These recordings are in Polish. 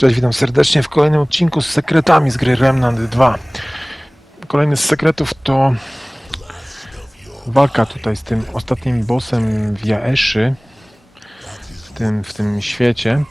Cześć, witam serdecznie w kolejnym odcinku z sekretami z gry Remnant 2. Kolejny z sekretów to walka tutaj z tym ostatnim bossem w Jaeszy w tym, w tym świecie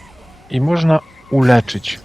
i można uleczyć.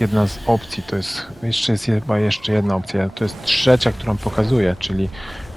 Jedna z opcji to jest, jeszcze jest chyba jeszcze jedna opcja, to jest trzecia, którą pokazuję, czyli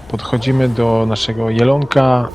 podchodzimy do naszego jelonka,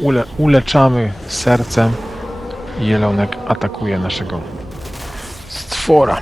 ule, uleczamy sercem jelonek atakuje naszego stwora.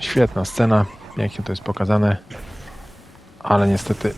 Świetna scena, pięknie to jest pokazane, ale niestety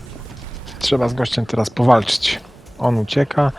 trzeba z gościem teraz powalczyć. On ucieka,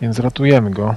więc ratujemy go.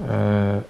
Eee,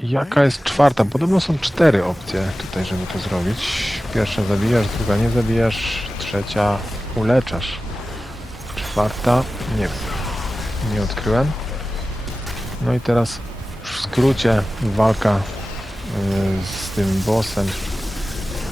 jaka jest czwarta? Podobno są cztery opcje tutaj, żeby to zrobić. Pierwsza zabijasz, druga nie zabijasz, trzecia uleczasz. Czwarta, nie wiem, nie odkryłem. No i teraz w skrócie walka yy, z tym bossem.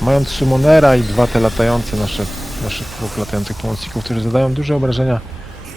Mając Szymonera i dwa te latające nasze, naszych dwóch latających pomocników, którzy zadają duże obrażenia,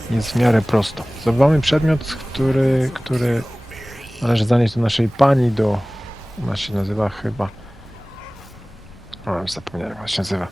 jest w miarę prosto. Zdobywamy przedmiot, który, który należy zanieść do naszej pani, do... Ona się nazywa chyba... O, już zapomniałem, jak ona się nazywa.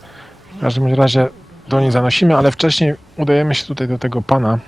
W każdym razie do niej zanosimy, ale wcześniej udajemy się tutaj do tego pana,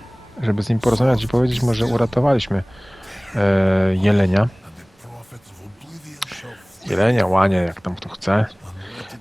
żeby z nim porozmawiać i powiedzieć mu, że uratowaliśmy e, jelenia. Jelenia, łania, jak tam kto chce.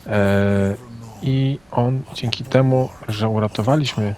E, I on dzięki temu, że uratowaliśmy,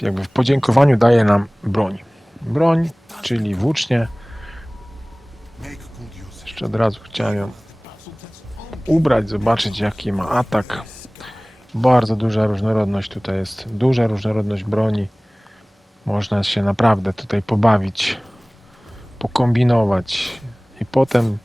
jakby w podziękowaniu daje nam broń. Broń, czyli włócznie. Jeszcze od razu chciałem ją ubrać, zobaczyć jaki ma atak. Bardzo duża różnorodność tutaj jest. Duża różnorodność broni. Można się naprawdę tutaj pobawić, pokombinować i potem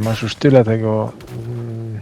masz już tyle tego, mm,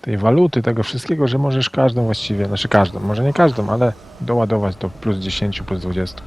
tej waluty, tego wszystkiego, że możesz każdą właściwie, znaczy każdą, może nie każdą, ale doładować do plus 10, plus 20.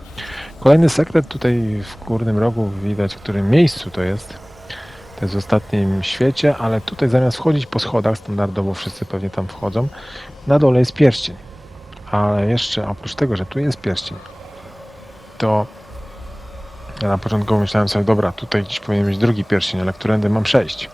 Kolejny sekret tutaj w górnym rogu widać, w którym miejscu to jest. To jest w ostatnim świecie, ale tutaj zamiast wchodzić po schodach, standardowo wszyscy pewnie tam wchodzą, na dole jest pierścień. Ale jeszcze oprócz tego, że tu jest pierścień, to ja na początku myślałem sobie, dobra, tutaj gdzieś powinien być drugi pierścień, ale którędy mam przejść.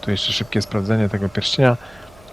Tu jeszcze szybkie sprawdzenie tego pierścienia,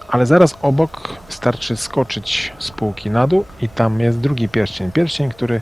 ale zaraz obok wystarczy skoczyć z półki na dół i tam jest drugi pierścień. Pierścień, który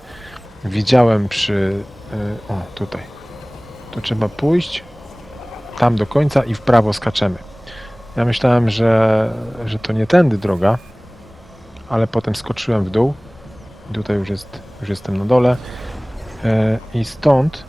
widziałem przy... Yy, o, tutaj. Tu trzeba pójść, tam do końca i w prawo skaczemy. Ja myślałem, że, że to nie tędy droga, ale potem skoczyłem w dół. Tutaj już, jest, już jestem na dole. E, I stąd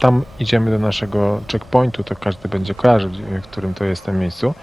tam idziemy do naszego checkpointu, to każdy będzie kojarzył, w którym to jest tym miejscu.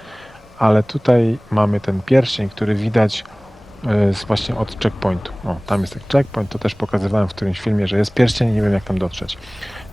Ale tutaj mamy ten pierścień, który widać e, właśnie od checkpointu. O, tam jest ten checkpoint, to też pokazywałem w którymś filmie, że jest pierścień nie wiem jak tam dotrzeć.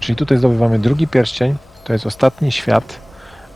Czyli tutaj zdobywamy drugi pierścień, to jest ostatni świat,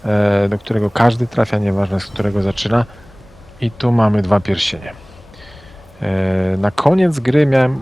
e, do którego każdy trafia, nieważne z którego zaczyna. I tu mamy dwa pierścienie. E, Na koniec gry miałem,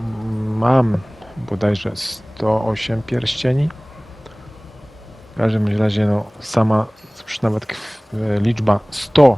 mam bodajże 108 pierścieni. W każdym razie no, sama nawet e, liczba 100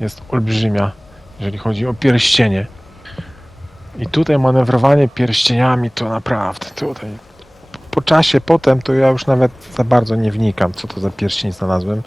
jest olbrzymia, jeżeli chodzi o pierścienie. I tutaj manewrowanie pierścieniami to naprawdę tutaj po czasie potem to ja już nawet za bardzo nie wnikam, co to za pierścień znalazłem.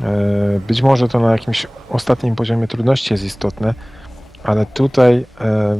E, Być może to na jakimś ostatnim poziomie trudności jest istotne, ale tutaj e,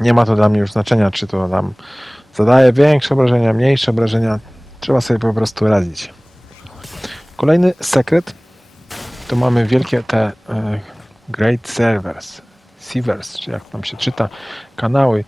nie ma to dla mnie już znaczenia, czy to nam zadaje większe obrażenia, mniejsze obrażenia. Trzeba sobie po prostu radzić. Kolejny sekret to mamy wielkie te e, Great Servers, Sievers, czy jak tam się czyta, kanały.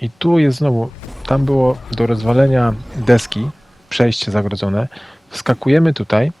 I tu jest znowu, tam było do rozwalenia deski, przejście zagrodzone. Wskakujemy tutaj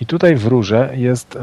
i tutaj w rurze jest e,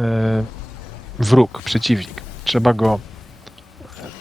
wróg, przeciwnik. Trzeba go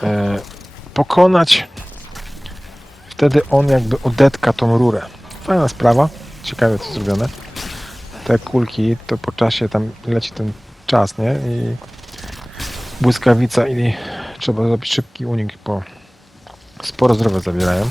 e, pokonać. Wtedy on jakby odetka tą rurę. Fajna sprawa. Ciekawe co zrobione. Te kulki to po czasie tam leci ten czas, nie? I błyskawica i trzeba zrobić szybki unik, bo sporo zdrowia zabierają.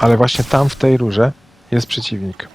Ale właśnie tam w tej rurze jest przeciwnik.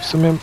W sumie mm,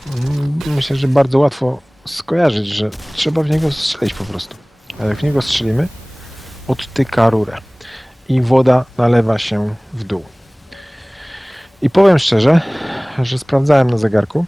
myślę, że bardzo łatwo skojarzyć, że trzeba w niego strzelić po prostu. A jak w niego strzelimy, odtyka rurę. i woda nalewa się w dół. I powiem szczerze, że sprawdzałem na zegarku.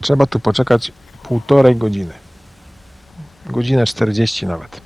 Trzeba tu poczekać półtorej godziny. Godzinę 40 nawet.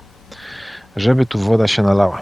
Żeby tu woda się nalała.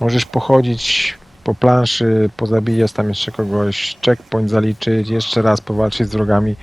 Możesz pochodzić po planszy, pozabijać tam jeszcze kogoś, checkpoint zaliczyć, jeszcze raz powalczyć z wrogami.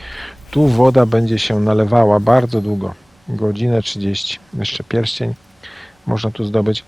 Tu woda będzie się nalewała bardzo długo. Godzinę 30. Jeszcze pierścień można tu zdobyć.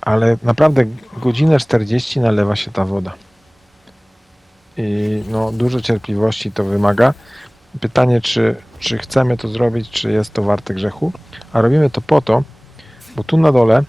Ale naprawdę godzinę 40 nalewa się ta woda. I no, dużo cierpliwości to wymaga. Pytanie, czy, czy chcemy to zrobić, czy jest to warte grzechu. A robimy to po to, bo tu na dole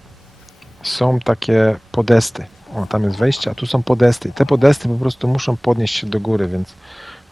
są takie podesty. O, tam jest wejście, a tu są podesty. I te podesty po prostu muszą podnieść się do góry, więc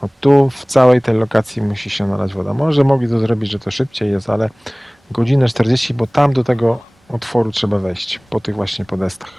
o, tu w całej tej lokacji musi się nalać woda. Może mogli to zrobić, że to szybciej jest, ale godzinę 40, bo tam do tego otworu trzeba wejść, po tych właśnie podestach.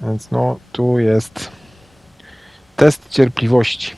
Więc no, tu jest test cierpliwości.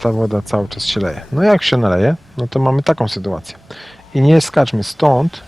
Ta woda cały czas się leje. No jak się naleje, no to mamy taką sytuację. I nie skaczmy stąd,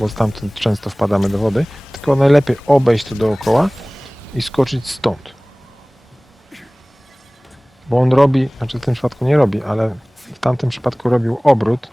bo stamtąd często wpadamy do wody, tylko najlepiej obejść to dookoła i skoczyć stąd. Bo on robi, znaczy w tym przypadku nie robi, ale w tamtym przypadku robił obrót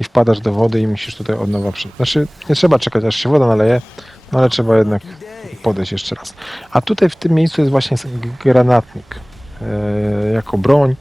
i wpadasz do wody i musisz tutaj od nowa przy... Znaczy nie trzeba czekać aż się woda naleje, no ale trzeba jednak podejść jeszcze raz. A tutaj w tym miejscu jest właśnie granatnik e, jako broń,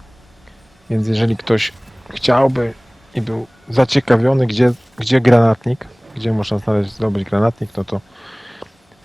więc jeżeli ktoś chciałby i był zaciekawiony, gdzie, gdzie granatnik, gdzie można znaleźć, zdobyć granatnik, no to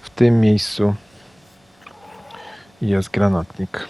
w tym miejscu jest granatnik.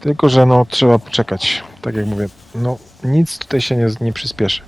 Tylko, że no trzeba poczekać. Tak jak mówię, no nic tutaj się nie, nie przyspieszy.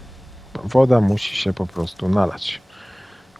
Woda musi się po prostu nalać.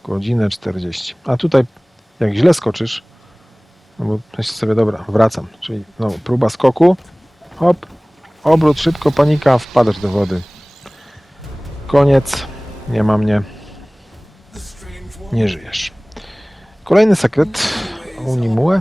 Godzinę 40. A tutaj jak źle skoczysz, no bo myślę sobie, dobra, wracam. Czyli no, próba skoku, hop, obrót, szybko, panika, wpadasz do wody. Koniec, nie ma mnie, nie żyjesz. Kolejny sekret Unimue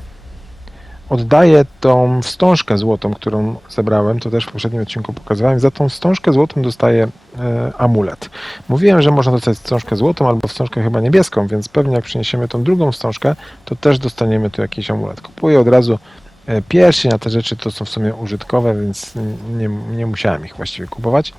oddaję tą wstążkę złotą, którą zebrałem, to też w poprzednim odcinku pokazywałem. Za tą wstążkę złotą dostaję e, amulet. Mówiłem, że można dostać wstążkę złotą albo wstążkę chyba niebieską, więc pewnie jak przyniesiemy tą drugą wstążkę, to też dostaniemy tu jakiś amulet. Kupuję od razu e, pierścień, a te rzeczy to są w sumie użytkowe, więc nie, nie musiałem ich właściwie kupować.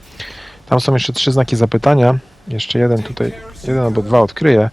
Tam są jeszcze trzy znaki zapytania. Jeszcze jeden tutaj, jeden albo dwa odkryję,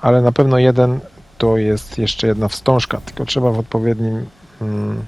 ale na pewno jeden to jest jeszcze jedna wstążka, tylko trzeba w odpowiednim, mm,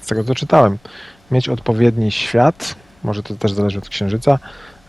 z tego co czytałem, mieć odpowiedni świat, może to też zależy od księżyca,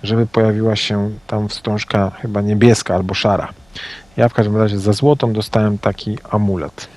żeby pojawiła się tam wstążka chyba niebieska albo szara. Ja w każdym razie za złotą dostałem taki amulet.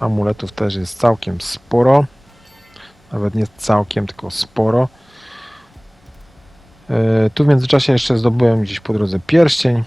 Amuletów też jest całkiem sporo. Nawet nie całkiem, tylko sporo. Yy, tu w międzyczasie jeszcze zdobyłem gdzieś po drodze pierścień.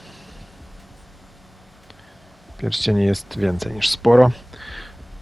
Pierścieni jest więcej niż sporo.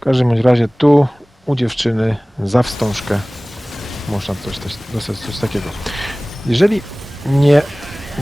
W każdym razie tu u dziewczyny za wstążkę można coś, dostać coś takiego. Jeżeli nie,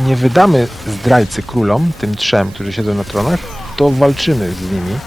nie wydamy zdrajcy królom, tym trzem, którzy siedzą na tronach, to walczymy z nimi.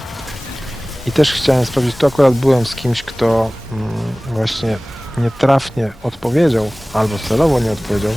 I też chciałem sprawdzić, tu akurat byłem z kimś, kto mm, właśnie nietrafnie odpowiedział, albo celowo nie odpowiedział,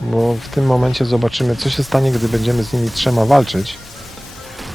bo w tym momencie zobaczymy, co się stanie, gdy będziemy z nimi trzema walczyć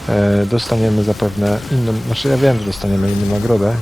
e, dostaniemy zapewne inną, znaczy ja wiem, że dostaniemy inną nagrodę.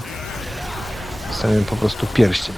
Dostaniemy po prostu pierścień.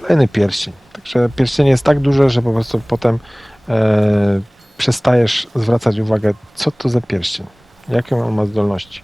Kolejny pierścień. Także pierścień jest tak duże, że po prostu potem e, przestajesz zwracać uwagę, co to za pierścień, jakie on ma zdolności.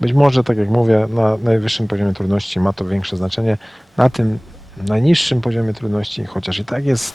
Być może, tak jak mówię, na najwyższym poziomie trudności ma to większe znaczenie. Na tym najniższym poziomie trudności, chociaż i tak jest,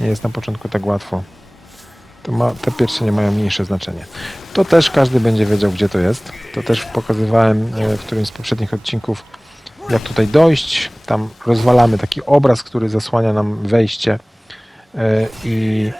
nie jest na początku tak łatwo, to ma, te mają mniejsze znaczenie. To też każdy będzie wiedział, gdzie to jest. To też pokazywałem e, w którymś z poprzednich odcinków, jak tutaj dojść. Tam rozwalamy taki obraz, który zasłania nam wejście e, i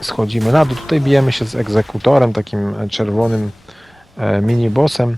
schodzimy na dół. Tutaj bijemy się z egzekutorem, takim czerwonym e, mini-bossem,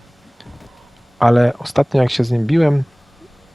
ale ostatnio jak się z nim biłem,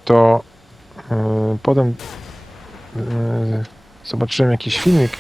to potem zobaczyłem jakiś filmik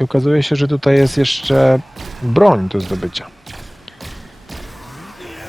i okazuje się, że tutaj jest jeszcze broń do zdobycia.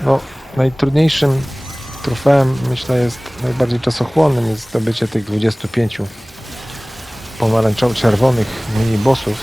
No, najtrudniejszym trofeum, myślę, jest najbardziej czasochłonnym jest zdobycie tych 25 pomarańczowych, czerwonych mini-bossów,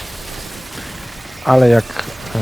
ale jak e,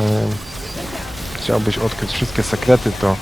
chciałbyś odkryć wszystkie sekrety, to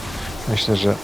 myślę, że e,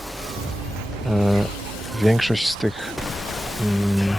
większość z tych mm,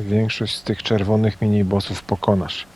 większość z tych czerwonych mini-bossów pokonasz.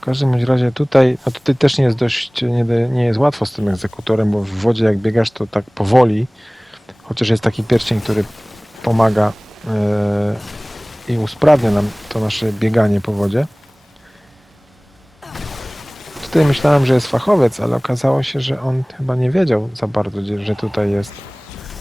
W każdym razie tutaj, no tutaj też nie jest dość, nie, nie jest łatwo z tym egzekutorem, bo w wodzie jak biegasz to tak powoli, chociaż jest taki pierścień, który pomaga e, i usprawnia nam to nasze bieganie po wodzie. Tutaj myślałem, że jest fachowiec, ale okazało się, że on chyba nie wiedział za bardzo, że tutaj jest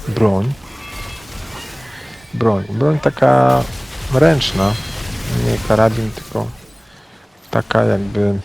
broń. Broń. Broń taka ręczna, nie karabin, tylko taka jakby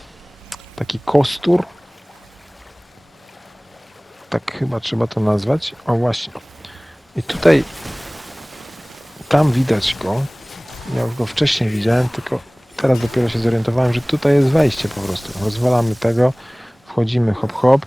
taki kostur. Tak chyba trzeba to nazwać. O właśnie. I tutaj tam widać go. Ja go wcześniej widziałem, tylko teraz dopiero się zorientowałem, że tutaj jest wejście po prostu. Rozwalamy tego, wchodzimy hop hop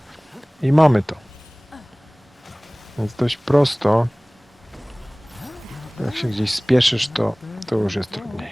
i mamy to. Więc dość prosto. Jak się gdzieś spieszysz, to, to już jest trudniej.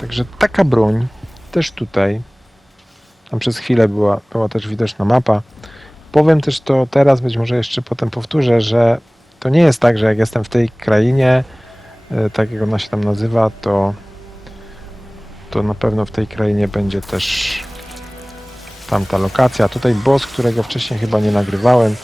Także taka broń też tutaj. Tam przez chwilę była, była też widoczna mapa. Powiem też to teraz, być może jeszcze potem powtórzę, że to nie jest tak, że jak jestem w tej krainie, e, tak jak ona się tam nazywa, to, to na pewno w tej krainie będzie też tamta lokacja. Tutaj boss, którego wcześniej chyba nie nagrywałem,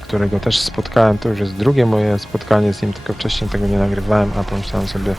którego też spotkałem, to już jest drugie moje spotkanie z nim, tylko wcześniej tego nie nagrywałem, a pomyślałem sobie,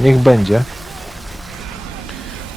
niech będzie.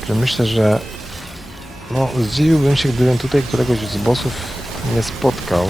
Że myślę, że no, zdziwiłbym się, gdybym tutaj któregoś z bossów nie spotkał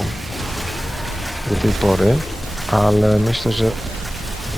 do tej pory, ale myślę, że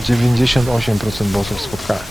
98% bossów spotkałem.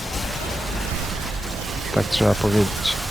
Tak trzeba powiedzieć.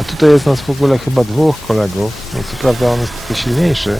A tutaj jest nas w ogóle chyba dwóch kolegów. No co prawda on jest trochę silniejszy,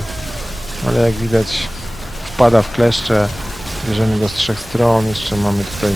ale jak widać wpada w kleszcze. Bierzemy go z trzech stron. Jeszcze mamy tutaj,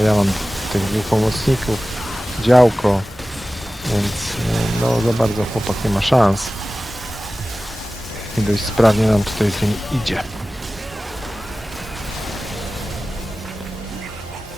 e, ja mam tych dwóch pomocników, działko, więc e, no za bardzo chłopak nie ma szans. I dość sprawnie nam tutaj z nim idzie.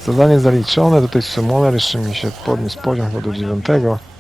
Zadanie zaliczone, tutaj summoner jeszcze mi się podniósł poziom chyba do dziewiątego.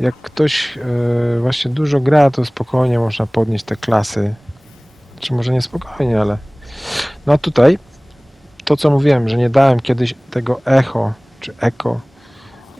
Jak ktoś e, właśnie dużo gra, to spokojnie można podnieść te klasy. Czy może nie spokojnie, ale... No a tutaj, to co mówiłem, że nie dałem kiedyś tego echo, czy echo,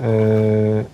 e,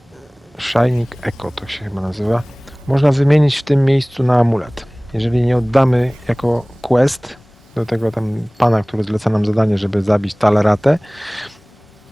Shining Echo to się chyba nazywa, można wymienić w tym miejscu na amulet. Jeżeli nie oddamy jako quest do tego tam pana, który zleca nam zadanie, żeby zabić Talaratę,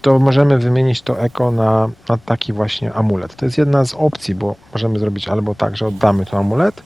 to możemy wymienić to eko na, na taki właśnie amulet. To jest jedna z opcji, bo możemy zrobić albo tak, że oddamy to amulet,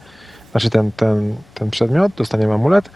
znaczy ten, ten, ten przedmiot, dostaniemy amulet,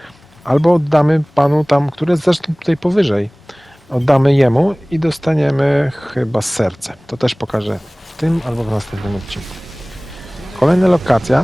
albo oddamy panu tam, który jest zresztą tutaj powyżej. Oddamy jemu i dostaniemy chyba serce. To też pokażę w tym albo w następnym odcinku. Kolejna lokacja,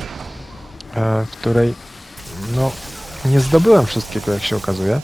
e, w której no, nie zdobyłem wszystkiego, jak się okazuje.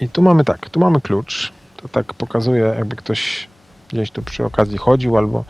I tu mamy tak, tu mamy klucz. To tak pokazuje, jakby ktoś gdzieś tu przy okazji chodził, albo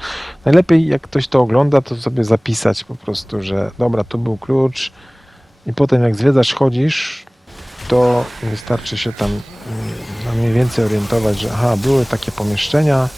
najlepiej jak ktoś to ogląda, to sobie zapisać po prostu, że dobra, tu był klucz i potem jak zwiedzasz, chodzisz, to wystarczy się tam mm, no, mniej więcej orientować, że aha, były takie pomieszczenia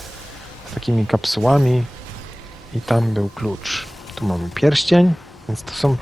z takimi kapsułami i tam był klucz. Tu mamy pierścień, więc to są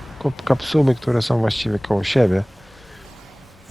kapsuły, które są właściwie koło siebie.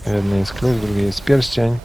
Jedny jest klucz, drugi jest pierścień.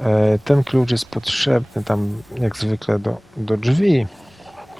E, Ten klucz jest potrzebny tam jak zwykle do, do drzwi.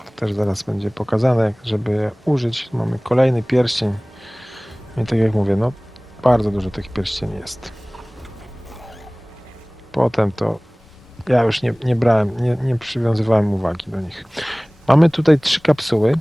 To też zaraz będzie pokazane, żeby je użyć. Mamy kolejny pierścień. I tak jak mówię, no bardzo dużo tych pierścieni jest. Potem to ja już nie, nie brałem, nie, nie przywiązywałem uwagi do nich. Mamy tutaj trzy kapsuły.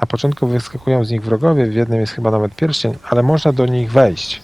Na początku wyskakują z nich wrogowie, w jednym jest chyba nawet pierścień, ale można do nich wejść.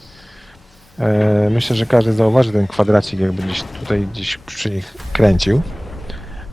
E, Myślę, że każdy zauważy ten kwadracik, jakby gdzieś tutaj gdzieś przy nich kręcił.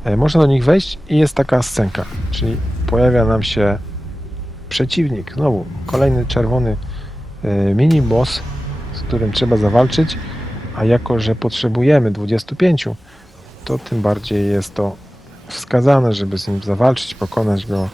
E, Można do nich wejść i jest taka scenka, czyli pojawia nam się przeciwnik, znowu kolejny czerwony e, mini boss, z którym trzeba zawalczyć, a jako, że potrzebujemy 25, to tym bardziej jest to wskazane, żeby z nim zawalczyć, pokonać go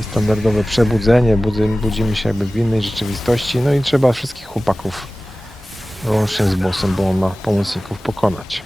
i standardowe przebudzenie, budzimy się jakby w innej rzeczywistości, no i trzeba wszystkich chłopaków, łącznie z bossem, bo on ma pomocników pokonać.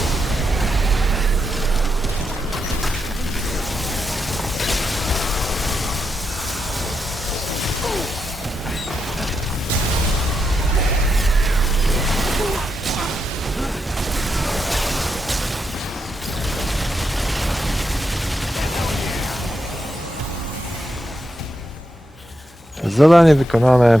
Zadanie wykonane.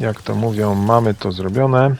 Jak to mówią, mamy to zrobione.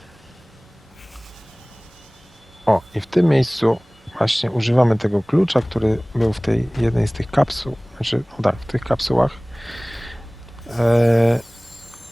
O, i w tym miejscu właśnie używamy tego klucza, który był w tej jednej z tych kapsuł. Znaczy, no tak, w tych kapsułach. E,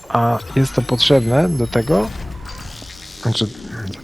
a jest to potrzebne do tego, znaczy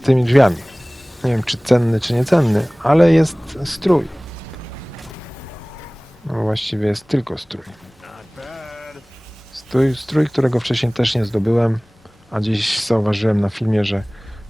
tymi drzwiami. Nie wiem, czy cenny, czy niecenny, ale jest strój. No właściwie jest tylko strój. Strój, którego wcześniej też nie zdobyłem, a dziś zauważyłem na filmie, że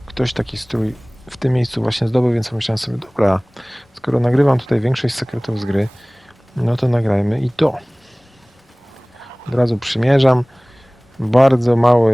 ktoś taki strój w tym miejscu właśnie zdobył, więc pomyślałem sobie, dobra, skoro nagrywam tutaj większość sekretów z gry, no to nagrajmy i to. Od razu przymierzam. Bardzo mały,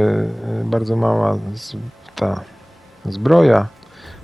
y, bardzo mała z, ta zbroja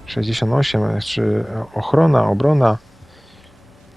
68, czy ochrona, obrona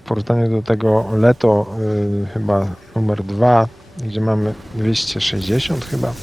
w porównaniu do tego Leto y, chyba numer 2, gdzie mamy 260 chyba.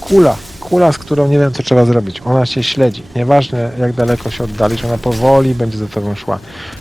Kula, kula, z którą nie wiem co trzeba zrobić. Ona się śledzi. Nieważne jak daleko się oddalisz, ona powoli będzie za tobą szła.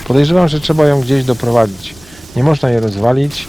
Podejrzewam, że trzeba ją gdzieś doprowadzić. Nie można jej rozwalić.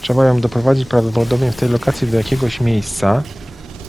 Trzeba ją doprowadzić prawdopodobnie w tej lokacji do jakiegoś miejsca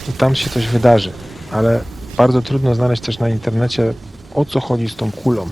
i tam się coś wydarzy. Ale bardzo trudno znaleźć też na internecie o co chodzi z tą kulą.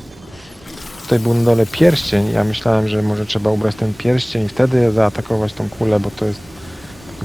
Tutaj był na dole pierścień. Ja myślałem, że może trzeba ubrać ten pierścień i wtedy zaatakować tą kulę, bo to jest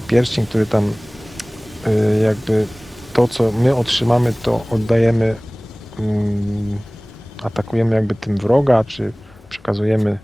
pierścień, który tam y, jakby to, co my otrzymamy, to oddajemy, mm, atakujemy jakby tym wroga, czy przekazujemy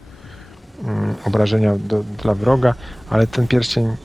mm, obrażenia do, dla wroga, ale ten pierścień,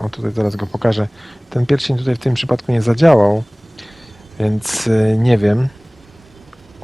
o tutaj zaraz go pokażę, ten pierścień tutaj w tym przypadku nie zadziałał, więc y, nie wiem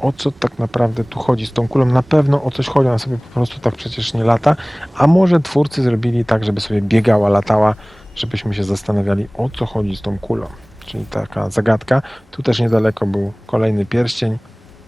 o co tak naprawdę tu chodzi z tą kulą. Na pewno o coś chodzi, ona sobie po prostu tak przecież nie lata, a może twórcy zrobili tak, żeby sobie biegała, latała, żebyśmy się zastanawiali o co chodzi z tą kulą. Czyli taka zagadka. Tu też niedaleko był kolejny pierścień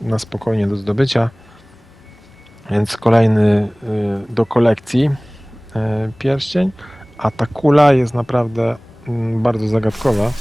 na spokojnie do zdobycia. Więc kolejny y, do kolekcji y, pierścień. A ta kula jest naprawdę mm, bardzo zagadkowa.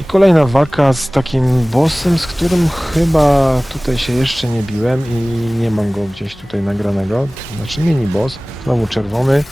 I kolejna walka z takim bossem, z którym chyba tutaj się jeszcze nie biłem i nie mam go gdzieś tutaj nagranego. Znaczy mini boss, znowu czerwony,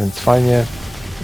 więc fajnie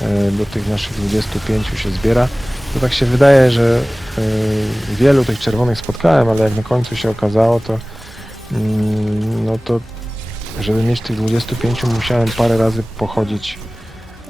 e, do tych naszych 25 się zbiera. To tak się wydaje, że e, wielu tych czerwonych spotkałem, ale jak na końcu się okazało, to mm, no to żeby mieć tych 25 musiałem parę razy pochodzić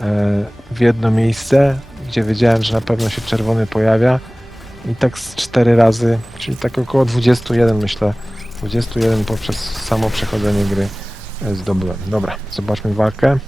e, w jedno miejsce, gdzie wiedziałem, że na pewno się czerwony pojawia i tak z 4 razy, czyli tak około 21 myślę, 21 poprzez samo przechodzenie gry zdobyłem. Dobra, zobaczmy walkę.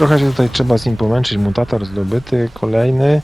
Trochę się tutaj trzeba z nim pomęczyć. Mutator zdobyty, kolejny.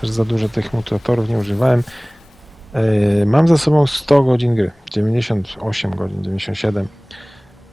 Też za dużo tych mutatorów nie używałem. Yy, Mam za sobą 100 godzin gry. 98 godzin, 97.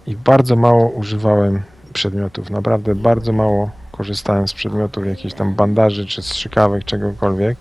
I bardzo mało używałem przedmiotów. Naprawdę bardzo mało korzystałem z przedmiotów, jakichś tam bandaży, czy strzykawek, czegokolwiek.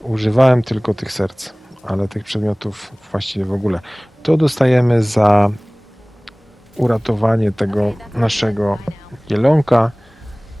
Używałem tylko tych serc, ale tych przedmiotów właściwie w ogóle. To dostajemy za uratowanie tego naszego jelonka.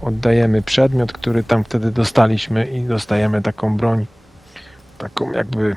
Oddajemy przedmiot, który tam wtedy dostaliśmy i dostajemy taką broń, taką jakby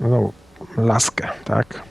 no, laskę, tak?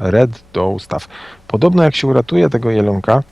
Red do ustaw. Podobno jak się uratuje tego jelonka,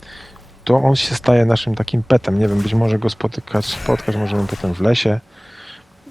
to on się staje naszym takim petem. Nie wiem, być może go spotykać, spotkać możemy potem w lesie.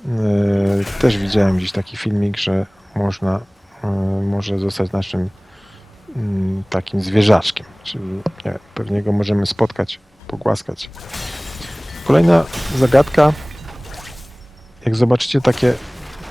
Yy, Też widziałem gdzieś taki filmik, że można, yy, może zostać naszym takim zwierzaczkiem. Czyli pewnie go możemy spotkać, pogłaskać. Kolejna zagadka. Jak zobaczycie takie,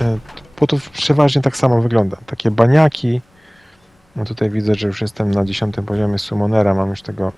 e, bo to przeważnie tak samo wygląda. Takie baniaki. No tutaj widzę, że już jestem na dziesiątym poziomie Summonera. Mam już tego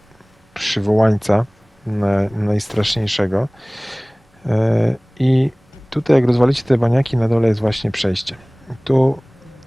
przywołańca na, najstraszniejszego. E, I tutaj jak rozwalicie te baniaki, na dole jest właśnie przejście. Tu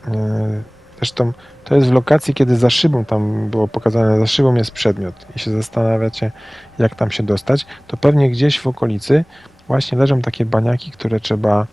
e, zresztą to jest w lokacji, kiedy za szybą tam było pokazane, za szybą jest przedmiot i się zastanawiacie, jak tam się dostać, to pewnie gdzieś w okolicy właśnie leżą takie baniaki, które trzeba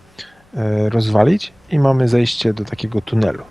e, rozwalić i mamy zejście do takiego tunelu.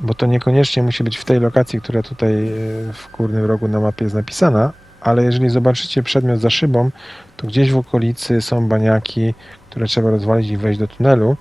Bo to niekoniecznie musi być w tej lokacji, która tutaj e, w górnym rogu na mapie jest napisana, ale jeżeli zobaczycie przedmiot za szybą, to gdzieś w okolicy są baniaki, które trzeba rozwalić i wejść do tunelu.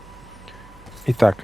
I tak,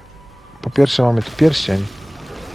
po pierwsze mamy tu pierścień,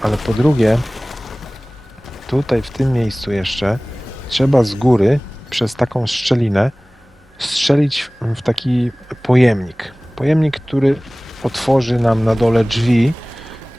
ale po drugie, tutaj w tym miejscu jeszcze trzeba z góry przez taką szczelinę strzelić w- taki pojemnik. Pojemnik, który otworzy nam na dole drzwi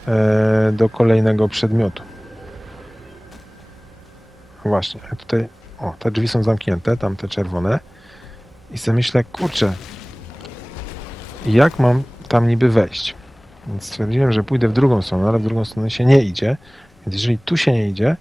e, do kolejnego przedmiotu. Właśnie, tutaj, o, te drzwi są zamknięte, tamte czerwone. I sobie myślę, kurczę, jak mam tam niby wejść? Więc stwierdziłem, że pójdę w drugą stronę, ale w drugą stronę się nie idzie. Więc jeżeli tu się nie idzie,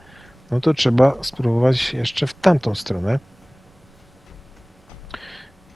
no to trzeba spróbować jeszcze w tamtą stronę.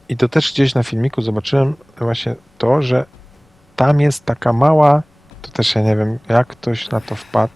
I to też gdzieś na filmiku zobaczyłem właśnie to, że tam jest taka mała, to też ja nie wiem, jak ktoś na to wpadł.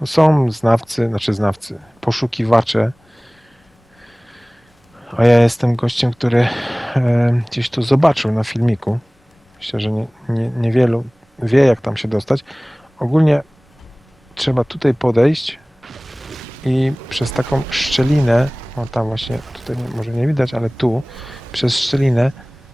No są znawcy, znaczy znawcy, poszukiwacze. A ja jestem gościem, który e, gdzieś to zobaczył na filmiku. Myślę, że nie, nie, niewielu wie, jak tam się dostać. Ogólnie trzeba tutaj podejść i przez taką szczelinę, o tam właśnie, tutaj nie, może nie widać, ale tu, przez szczelinę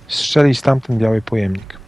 strzelić tamten biały pojemnik.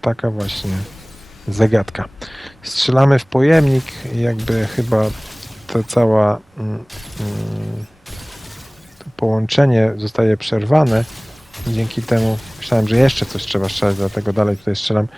Taka właśnie zagadka. Strzelamy w pojemnik i jakby chyba to cała mm, mm, to połączenie zostaje przerwane. Dzięki temu myślałem, że jeszcze coś trzeba strzelać, dlatego dalej tutaj strzelam.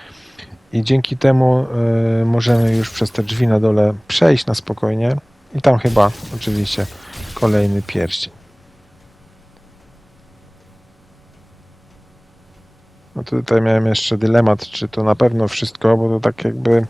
I dzięki temu y, możemy już przez te drzwi na dole przejść na spokojnie. I tam chyba oczywiście kolejny pierścień. No tutaj miałem jeszcze dylemat, czy to na pewno wszystko, bo to tak jakby.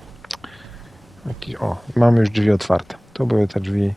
Jakiś, o, mamy już drzwi otwarte. Tu były te drzwi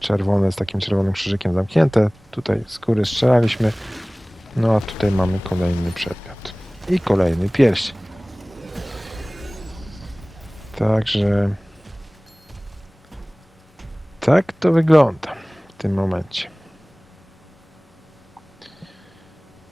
czerwone z takim czerwonym krzyżykiem zamknięte. Tutaj z góry strzelaliśmy. No a tutaj mamy kolejny przedmiot. I kolejny pierścień. Także. Tak to wygląda w tym momencie.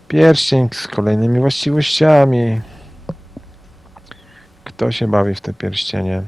Pierścień z kolejnymi właściwościami. Kto się bawi w te pierścienie?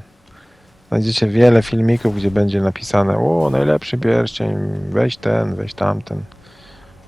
Znajdziecie wiele filmików, gdzie będzie napisane: O, najlepszy pierścień, weź ten, weź tamten.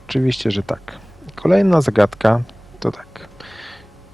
Oczywiście, że tak. Kolejna zagadka to tak.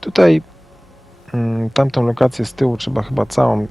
Tutaj mm, tamtą lokację z tyłu trzeba chyba całą e,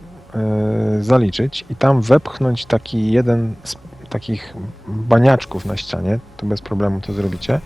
zaliczyć i tam wepchnąć taki jeden z takich baniaczków na ścianie, to bez problemu to zrobicie.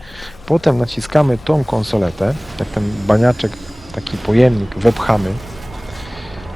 Potem naciskamy tą konsoletę, jak ten baniaczek, taki pojemnik wepchamy.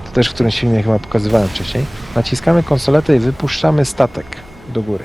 To też w którymś filmie chyba pokazywałem wcześniej. Naciskamy konsoletę i wypuszczamy statek do góry.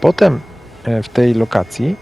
Potem e, w tej lokacji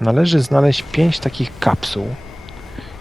należy znaleźć pięć takich kapsuł,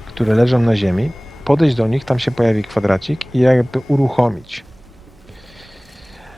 które leżą na ziemi. Podejść do nich, tam się pojawi kwadracik i jakby uruchomić.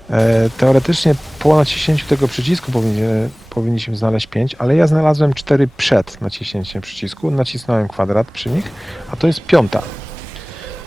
E, teoretycznie po naciśnięciu tego przycisku powinni, powinniśmy znaleźć 5, ale ja znalazłem 4 przed naciśnięciem przycisku. Nacisnąłem kwadrat przy nich, a to jest piąta.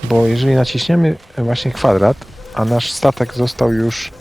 Bo jeżeli naciśniemy właśnie kwadrat, a nasz statek został już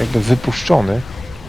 jakby wypuszczony,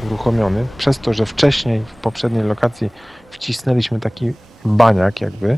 uruchomiony, przez to, że wcześniej w poprzedniej lokacji wcisnęliśmy taki baniak jakby,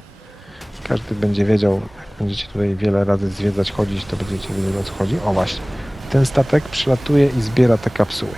każdy będzie wiedział, jak będziecie tutaj wiele razy zwiedzać, chodzić, to będziecie wiedzieli o co chodzi. O właśnie, ten statek przylatuje i zbiera te kapsuły.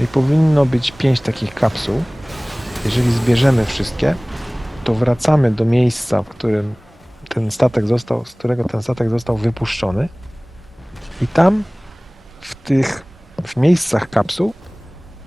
I powinno być pięć takich kapsuł. Jeżeli zbierzemy wszystkie, to wracamy do miejsca, w którym ten statek został, z którego ten statek został wypuszczony. I tam w tych w miejscach kapsuł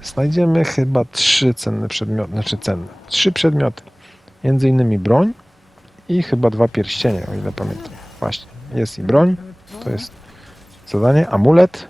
znajdziemy chyba trzy cenne przedmioty, znaczy cenne, trzy przedmioty. Między innymi broń i chyba dwa pierścienie, o ile pamiętam. Właśnie, jest i broń, to jest zadanie, amulet,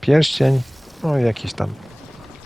pierścień, no i jakieś tam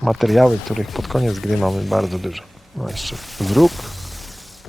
materiały, których pod koniec gry mamy bardzo dużo. No jeszcze wróg,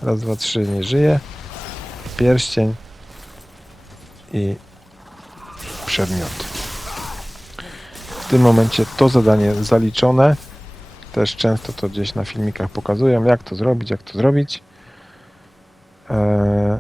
raz, dwa, trzy, nie żyje, pierścień i przedmioty. Tym momencie to zadanie zaliczone. Też często to gdzieś na filmikach pokazują, jak to zrobić, jak to zrobić. Eee,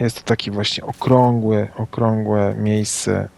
Jest to taki właśnie okrągły, okrągłe miejsce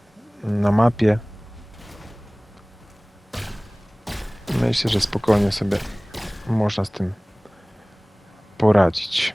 na mapie. Myślę, że spokojnie sobie można z tym poradzić.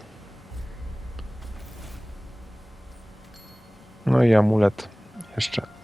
No i amulet. Jeszcze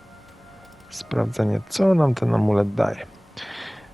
sprawdzenie, co nam ten amulet daje.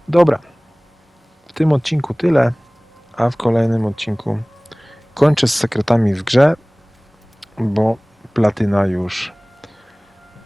Dobra. W tym odcinku tyle, a w kolejnym odcinku kończę z sekretami w grze, bo platyna już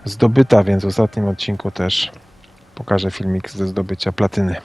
zdobyta, więc w ostatnim odcinku też pokażę filmik ze zdobycia platyny.